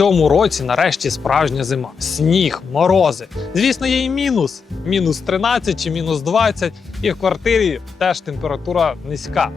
цьому році нарешті справжня зима. Сніг, морози. Звісно, є і мінус. Мінус 13 чи мінус 20, і в квартирі теж температура низька.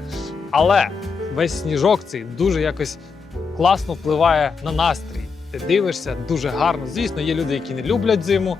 Але весь сніжок цей дуже якось класно впливає на настрій. Ти дивишся дуже гарно. Звісно, є люди, які не люблять зиму,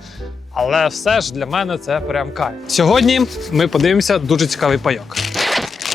але все ж для мене це прям кайф. Сьогодні ми подивимося дуже цікавий пайок.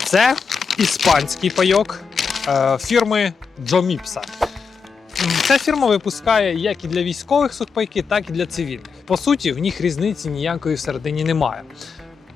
Це іспанський пайок е, фірми Джоміпса. Ця фірма випускає як і для військових сухпайки, так і для цивільних. По суті, в них різниці ніякої всередині немає.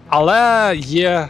Але є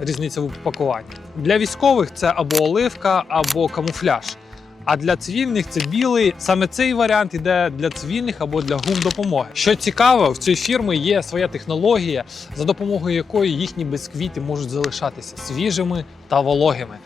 різниця в упакуванні. Для військових це або оливка, або камуфляж. А для цивільних це білий. Саме цей варіант іде для цивільних або для гум допомоги. Що цікаво, в цієї фірми є своя технологія, за допомогою якої їхні бісквіти можуть залишатися свіжими та вологими.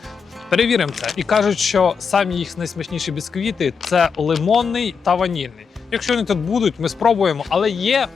Перевіримо це. І кажуть, що самі їх найсмачніші бісквіти це лимонний та ванільний. Якщо вони тут будуть, ми спробуємо, але є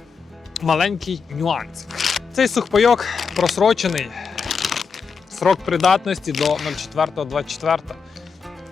маленький нюанс. Цей сухпайок просрочений. Срок придатності до 04.24.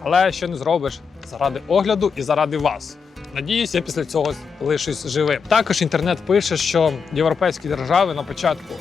Але що не зробиш заради огляду і заради вас. Надіюсь, я після цього лишусь живим. Також інтернет пише, що європейські держави на початку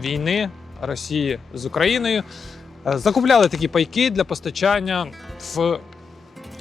війни Росії з Україною закупляли такі пайки для постачання в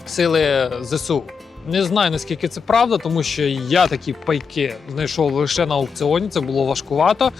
сили ЗСУ. Не знаю наскільки це правда, тому що я такі пайки знайшов лише на аукціоні. Це було важкувато.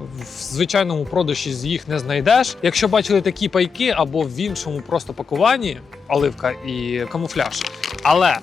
В звичайному продажі з їх не знайдеш. Якщо бачили такі пайки або в іншому просто пакуванні, оливка і камуфляж. Але е,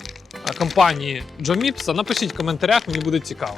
компанії Джоміпса, напишіть в коментарях, мені буде цікаво.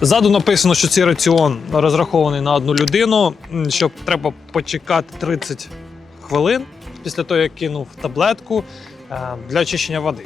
Ззаду написано, що цей раціон розрахований на одну людину, що треба почекати 30 хвилин після того, як кинув таблетку е, для очищення води.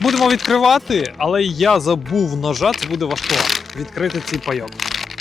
Будемо відкривати, але я забув ножа, це буде важкувато відкрити цей пайок.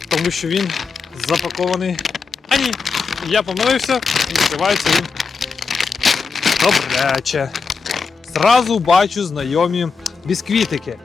Тому що він запакований. А ні, я помилився, і відкривається він добряче. Зразу бачу знайомі бісквітики.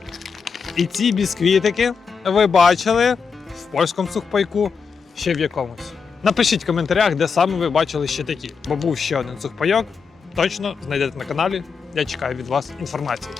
І ці бісквітики ви бачили в польському сухпайку ще в якомусь. Напишіть в коментарях, де саме ви бачили ще такі, бо був ще один сухпайок. Точно знайдете на каналі. Я чекаю від вас інформації.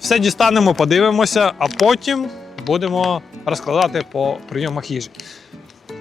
Все дістанемо, подивимося, а потім будемо розкладати по прийомах їжі.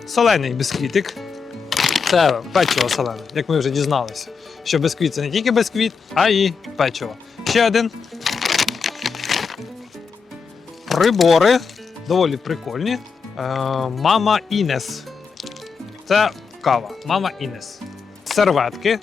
Солений бісквітик. Це печиво солене, як ми вже дізналися. Що бісквіт це не тільки бісквіт, а й печиво. Ще один. Прибори доволі прикольні. Е, Мама Інес. Це кава. Мама Інес. Серветки.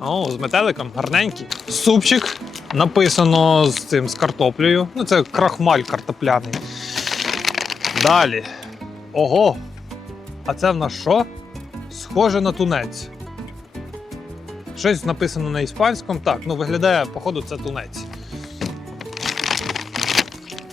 О, з метеликом гарненькі. Супчик. Написано з цим з картоплею. Ну, це крахмаль картопляний. Далі. Ого! А це в нас що? Схоже на тунець. Щось написано на іспанському. Так, ну виглядає, походу, це тунець.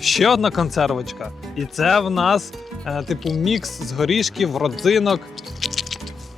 Ще одна консервочка. І це в нас е, типу мікс з горішків, родзинок.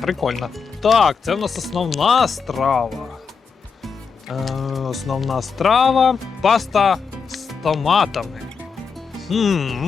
Прикольно. Так, це в нас основна страва. Е, основна страва. Паста з томатами. Хм,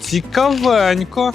цікавенько.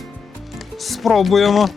Спробуємо.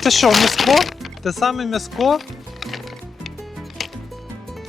Це що, м'яско? Те саме м'яско?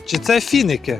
Чи це фіники?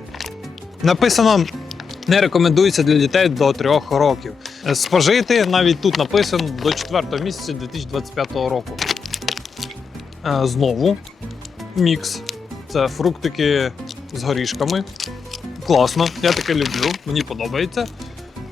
Написано, не рекомендується для дітей до 3 років. Спожити навіть тут написано до 4 місяця 2025 року. Е, Знову мікс. Це фруктики з горішками. Класно, я таке люблю, мені подобається.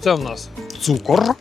Це в нас цукор.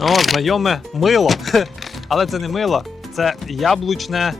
О, знайоме мило. Але це не мило, це яблучне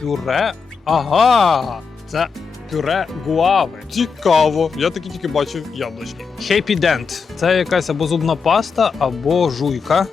пюре. Ага, це пюре гуави. Цікаво. Я таки тільки бачив яблучки. Happy Dent. Це якась або зубна паста, або жуйка.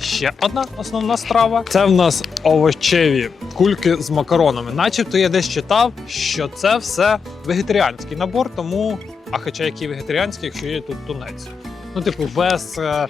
Ще одна основна страва. Це в нас овочеві кульки з макаронами. Начебто я десь читав, що це все вегетаріанський набор, тому. А хоча який вегетаріанський, якщо є тут тунець. Ну, типу, без е,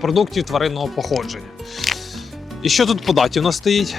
продуктів тваринного походження. І що тут по даті у нас стоїть?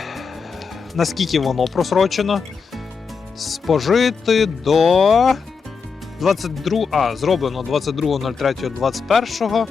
Наскільки воно просрочено? Спожити до 22, а, зроблено 22.03.21.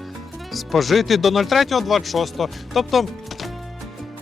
Спожити до 03.26. Тобто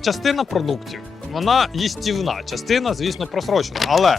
частина продуктів вона їстівна. Частина, звісно, просрочена. Але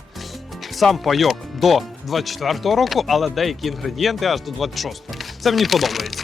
сам пайок до 24-го року, але деякі інгредієнти аж до 26-го. Це мені подобається.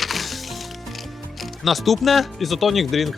Наступне ізотонік дрінк.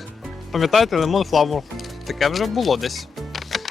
Пам'ятаєте, лимон флавор? Таке вже було десь.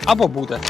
Або буде.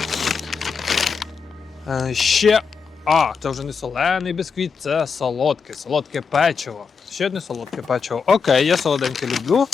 Е, ще. А, це вже не солений бісквіт, це солодке, солодке печиво. Ще одне солодке печиво. Окей, я солоденьке люблю.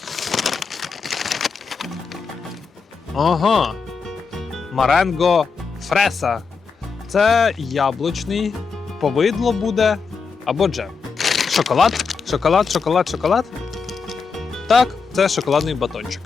Ага. Маренго фреса. Це яблучний, повидло буде або джем. Шоколад, шоколад, шоколад, шоколад. Так, це шоколадний батончик.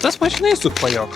Це смачний сухпайок.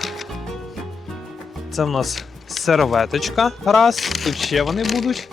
Це в нас серветочка. Раз. Тут ще вони будуть.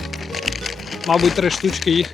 Мабуть, три штучки їх.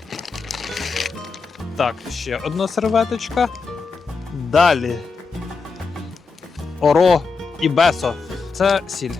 Так, ще одна серветочка. Далі. Оро і бесо. Це сіль.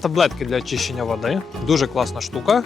Таблетки для очищення води. Дуже класна штука.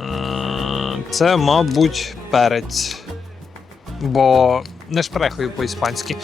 Е, Це, мабуть, перець. Бо не шпрехаю по-іспанськи.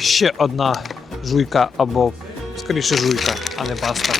Ще одна жуйка або скоріше жуйка, а не паста.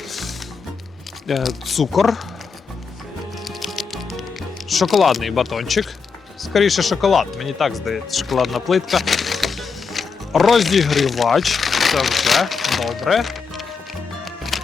Е, Цукор. Шоколадний батончик. Скоріше шоколад, мені так здається, шоколадна плитка. Розігрівач. Це вже добре.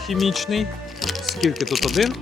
Хімічний. Скільки тут один?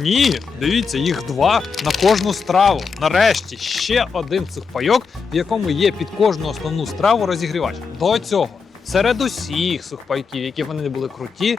Ні, дивіться, їх два на кожну страву. Нарешті ще один сухпайок, в якому є під кожну основну страву розігрівач. До цього, серед усіх сухпайків, які вони не були круті,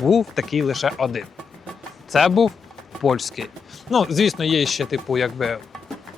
був такий лише один. Це був польський. Ну, звісно, є ще, типу, якби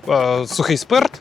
е, сухий спирт,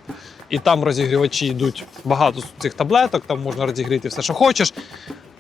і там розігрівачі йдуть багато цих таблеток, там можна розігріти все, що хочеш.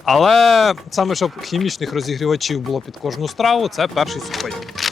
Але саме щоб хімічних розігрівачів було під кожну страву, це перший сухпайок.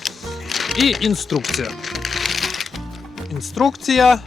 І інструкція. Інструкція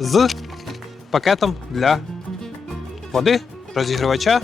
з пакетом для води, розігрівача.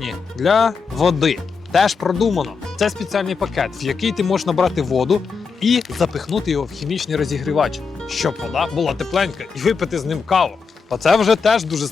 Ні, для води. Теж продумано. Це спеціальний пакет, в який ти можеш набрати воду і запихнути його в хімічний розігрівач, щоб вода була тепленька і випити з ним каву. Оце вже теж дуже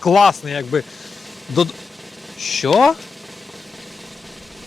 класний, якби. Дод... Що?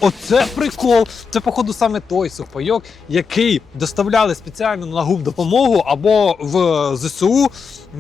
Оце прикол. Це, походу, саме той сухпайок, який доставляли спеціально на губ допомогу або в ЗСУ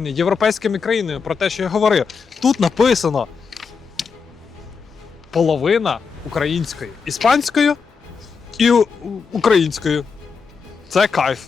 європейськими країнами про те, що я говорив. Тут написано половина українською, іспанською і українською. Це кайф.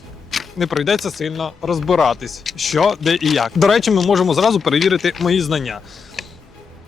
Не прийдеться сильно розбиратись, що, де і як. До речі, ми можемо зразу перевірити мої знання.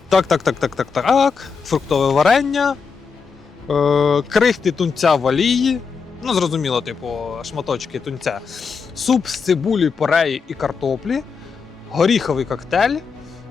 Так, так, так, так, так, так. Фруктове варення, е, крихти тунця в олії. Ну, зрозуміло, типу, шматочки тунця. Суп з цибулі, пореї і картоплі, горіховий коктейль.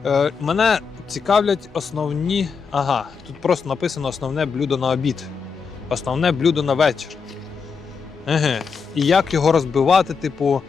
Е, мене цікавлять основні. Ага, тут просто написано основне блюдо на обід, основне блюдо на вечір. Еге. І як його розбивати, типу,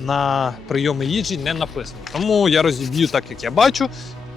на прийоми їжі не написано. Тому я розіб'ю так, як я бачу,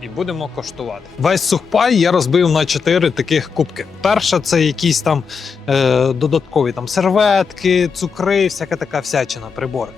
і будемо коштувати. Весь сухпай я розбив на 4 таких кубки. Перша це якісь там е, додаткові там серветки, цукри, всяка така всячина, прибори.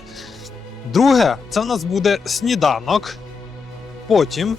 Друге, це в нас буде сніданок, потім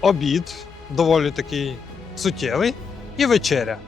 обід, доволі такий суттєвий, і вечеря.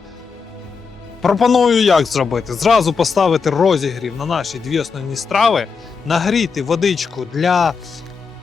Пропоную як зробити? Зразу поставити розігрів на наші дві основні страви, нагріти водичку для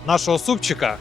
нашого супчика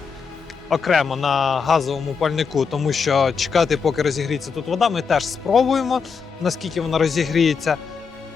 окремо на газовому пальнику, тому що чекати, поки розігріється тут вода, ми теж спробуємо, наскільки вона розігріється,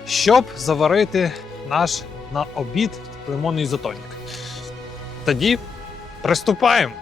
щоб заварити наш на обід лимонний ізотонік. Тоді приступаємо.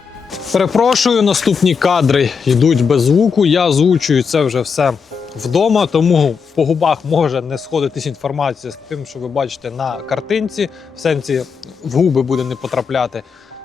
Перепрошую, наступні кадри йдуть без звуку. Я озвучую це вже все вдома, тому по губах може не сходитись інформація з тим, що ви бачите на картинці, в сенсі в губи буде не потрапляти.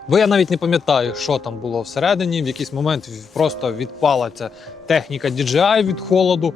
Бо я навіть не пам'ятаю, що там було всередині. В якийсь момент просто відпала ця техніка DJI від холоду.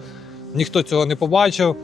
Ніхто цього не побачив.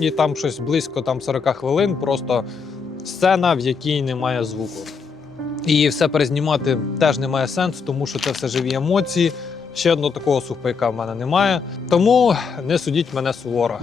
І там щось близько там 40 хвилин, просто сцена, в якій немає звуку. І все перезнімати теж немає сенсу, тому що це все живі емоції. Ще одного такого сухпайка в мене немає. Тому не судіть мене суворо.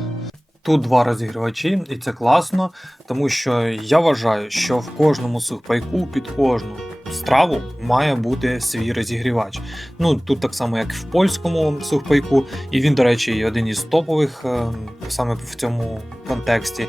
Тут два розігрівачі, і це класно, тому що я вважаю, що в кожному сухпайку під кожну страву має бути свій розігрівач. Ну тут так само, як в польському сухпайку, і він, до речі, один із топових е, саме в цьому контексті.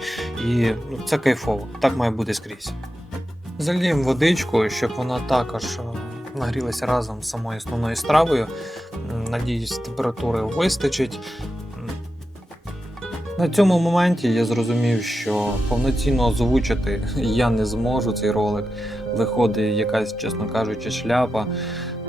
І ну, це кайфово, так має бути скрізь. Зальємо водичку, щоб вона також е, нагрілася разом з самою основною стравою. Надіюсь, температури вистачить. На цьому моменті я зрозумів, що повноцінно озвучити я не зможу цей ролик. Виходить якась, чесно кажучи, шляпа.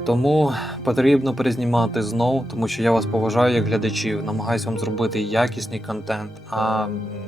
Тому потрібно перезнімати знову, тому що я вас поважаю як глядачів, намагаюся вам зробити якісний контент. А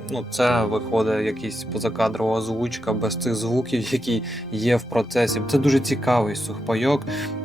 ну, це виходить якийсь позакадрова озвучка без цих звуків, які є в процесі. Це дуже цікавий сухпайок,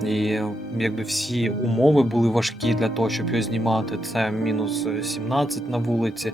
і якби всі умови були важкі для того, щоб його знімати. Це мінус 17 на вулиці.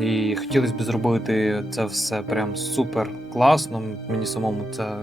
І хотілося б зробити це все прям супер класно. Мені самому це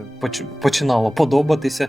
починало подобатися.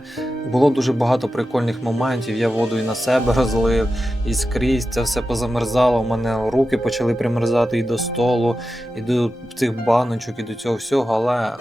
Було дуже багато прикольних моментів. Я воду і на себе розлив, і скрізь це все позамерзало. У мене руки почали примерзати і до столу, і до цих баночок, і до цього всього. Але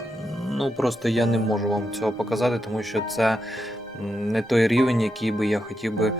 ну просто я не можу вам цього показати, тому що це не той рівень, який би я хотів би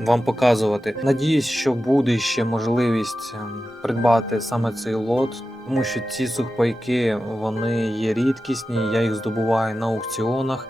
вам показувати. Надіюсь, що буде ще можливість ем, придбати саме цей лот. Тому що ці сухпайки вони є рідкісні, я їх здобуваю на аукціонах.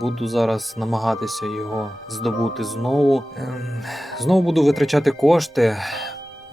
Буду зараз намагатися його здобути знову. Ем, Знову буду витрачати кошти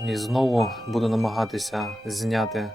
і знову буду намагатися зняти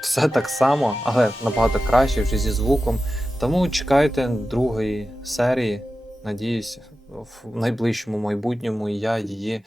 все так само, але набагато краще вже зі звуком. Тому чекайте другої серії. Надіюсь, в найближчому майбутньому я її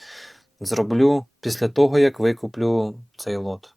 зроблю після того, як викуплю цей лот.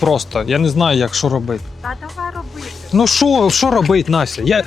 Просто я не знаю, як що робити. Та давай робити. Ну що, що робити, Настя? Я...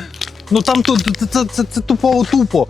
Ну там тут це, це, це, це тупо тупо.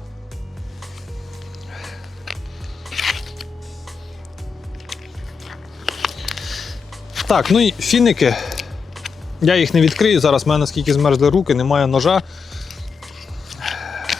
Так, ну і фіники. Я їх не відкрию. Зараз в мене наскільки змерзли руки, немає ножа.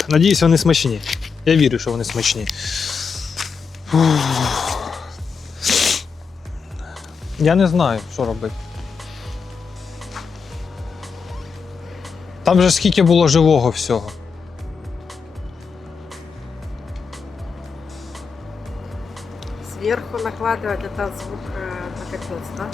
Надіюсь, вони смачні. Я вірю, що вони смачні. Ух. Я не знаю, що робити. Там же скільки було живого всього. Зверху накладывать этот звук э, на капец, да?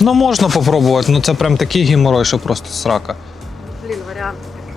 Ну, можна попробувати, ну це прям такий геморой, що просто срака. Ну, Блин, варианты такие.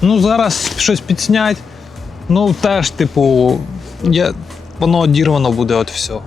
Ну, зараз щось підснять. Ну, теж, типу, я... воно одірвано буде від всього.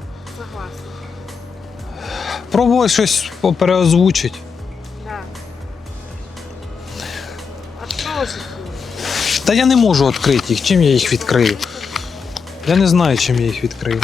Согласна. Пробувати щось переозвучити. Да. Та я не можу відкрити їх. Чим я їх відкрию? Я не знаю, чим я їх відкрию.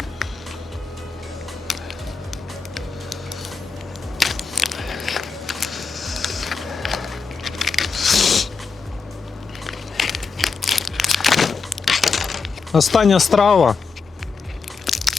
Остання страва.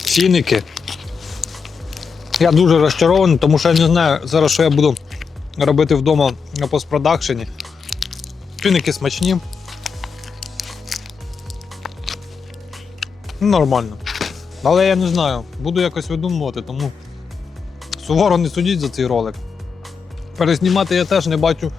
Фіники. Я дуже розчарований, тому що я не знаю зараз, що я буду робити вдома на постпродакшені. Фіники смачні. Ну, Нормально. Але я не знаю, буду якось видумувати, тому суворо не судіть за цей ролик. Перезнімати я теж не бачу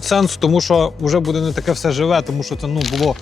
сенсу, тому що вже буде не таке все живе, тому що це ну, було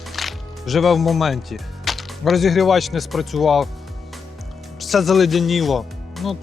живе в моменті. Розігрівач не спрацював, все заледяніло. Ну,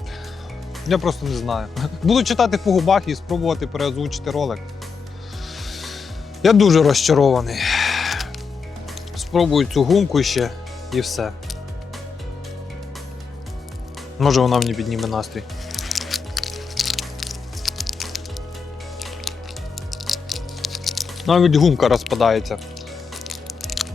я просто не знаю. Буду читати по губах і спробувати переозвучити ролик. Я дуже розчарований. Спробую цю гумку ще і все. Може вона мені підніме настрій. Навіть гумка розпадається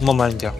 в моменті.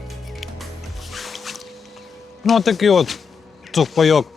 Ну, такий от сухпайок.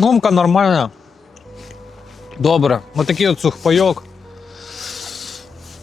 Гумка нормальна. Добре. Отакий от сухпайок.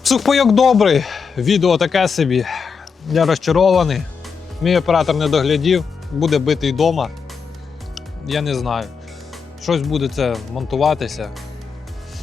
Сухпайок добрий. Відео таке собі. Я розчарований. Мій оператор не доглядів, буде битий вдома. Я не знаю. Щось буде це монтуватися.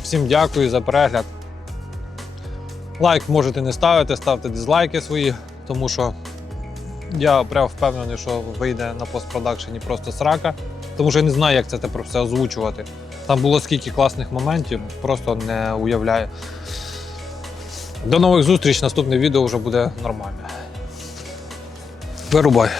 Всім дякую за перегляд. Лайк можете не ставити, ставте дизлайки свої, тому що Я прям впевнений, що вийде на постпродакшені просто срака, тому що я не знаю, як це тепер все озвучувати. Там було скільки класних моментів, просто не уявляю. До нових зустріч, наступне відео вже буде нормальне. Вирубай.